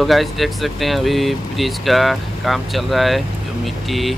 तो गाइस देख सकते हैं अभी ब्रिज का काम चल रहा है, जो मिट्टी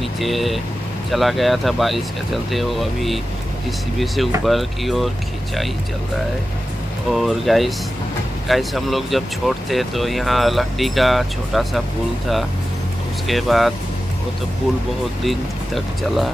नीचे चला गया था, बारिश के चलते वो अभी जीसीबी से ऊपर की ओर खिंचाई चल रहा है। और गाइस गाइस हम लोग जब थे तो यहाँ लकड़ी का छोटा सा पुल था। उसके बाद वो तो पुल बहुत दिन तक चला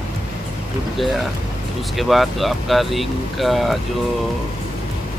टूट गया। तो उसके बाद तो आपका रिंग का जो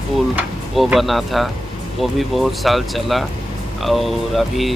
पुल वो बना था, वो भी बहुत साल चला। और अभी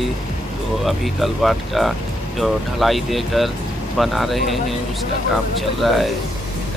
तो अभी कलवाट का जो ढलाई देकर बना रहे हैं, उसका काम चल रहा है।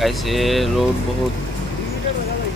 ऐसे रोड बहुत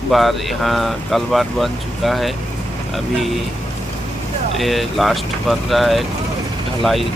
बार यहाँ कलवाट बन चुका है। अभी ये लास्ट बन रहा है ढलाई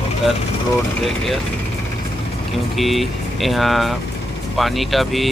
होकर रोड देकर, क्योंकि यहाँ पानी का भी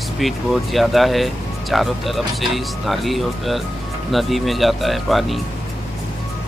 स्पीड बहुत ज़्यादा है। चारों तरफ़ से इस नाली होकर नदी में जाता है पानी।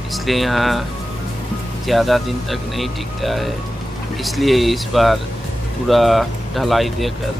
इसलिए यहाँ ज़्यादा दिन तक नहीं टिकता है। इसलिए इस बार पूरा ढलाई देकर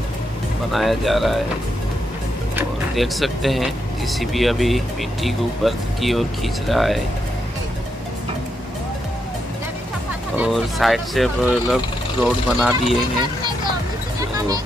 बनाया जा रहा है। और देख सकते हैं, किसी भी अभी मिट्टी के ऊपर की ओर खींच रहा है। और साइड से लोग रोड बना दिए हैं। तो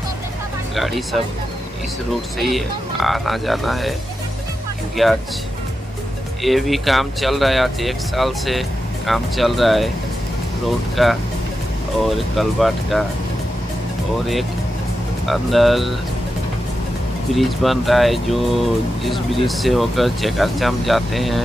गाड़ी सब इस रूट से ही आना जाना है। क्योंकि आज ये भी काम चल रहा है, आज एक साल से काम चल रहा है रोड का और कलबाट का और एक अंदर ब्रिज बन रहा है जो जिस ब्रिज से होकर चेकाचाम जाते हैं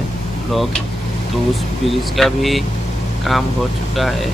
लोग तो उस ब्रिज का भी काम हो चुका है।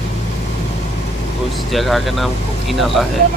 उस जगह का नाम कोकी नाला है।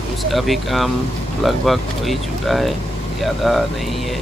तो उसका भी काम लगभग हो ही चुका है। ज़्यादा नहीं है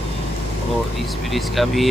और इस ब्रिज का भी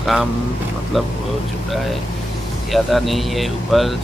काम मतलब हो चुका है। ज़्यादा नहीं है, ऊपर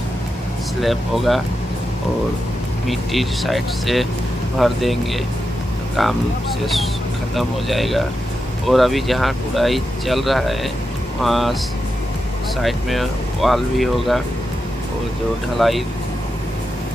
स्लैब होगा और मिट्टी साइड से भर देंगे तो काम से ख़त्म हो जाएगा। और अभी जहाँ कुड़ाई चल रहा है, वहाँ साइड में वाल भी होगा और जो ढलाई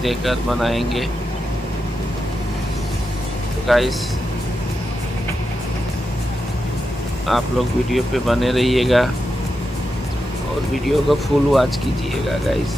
देकर बनाएँगे। तो गाइस आप लोग वीडियो पे बने रहिएगा और वीडियो को फुल वॉच कीजिएगा गाइस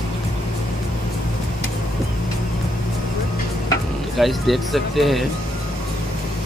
गाइस देख सकते हैं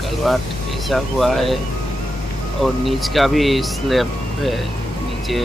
कलवाट कैसा हुआ है और नीच का भी स्लैब है नीचे,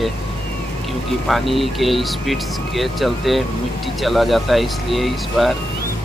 क्योंकि पानी के स्पीड के चलते मिट्टी चला जाता है, इसलिए इस बार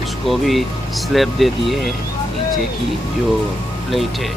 उसको भी स्लैब दे दिए हैं नीचे की जो प्लेट है,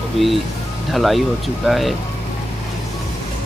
वो भी ढलाई हो चुका है।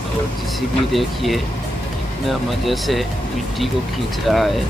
और जिसी भी देखिए, कितना मज़े से मिट्टी को खींच रहा है।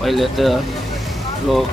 पहले तो लोग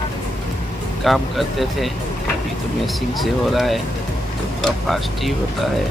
काम करते थे, अभी तो मेसिंग से हो रहा है तो उनका फास्ट ही होता है।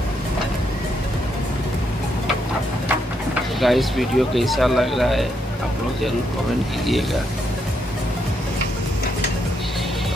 तो गाइस वीडियो कैसा लग रहा है? आप लोग ज़रूर कमेंट कीजिएगा।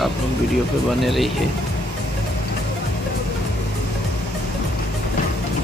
आप लोग वीडियो पे बने रहिए।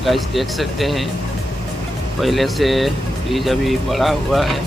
गाइस देख सकते हैं। पहले से ब्रिज अभी बड़ा हुआ है।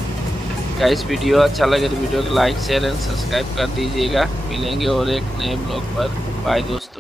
गाइस वीडियो अच्छा लगे तो वीडियो को लाइक शेयर एंड सब्सक्राइब कर दीजिएगा। मिलेंगे और एक नए ब्लॉग पर। बाय दोस्तों।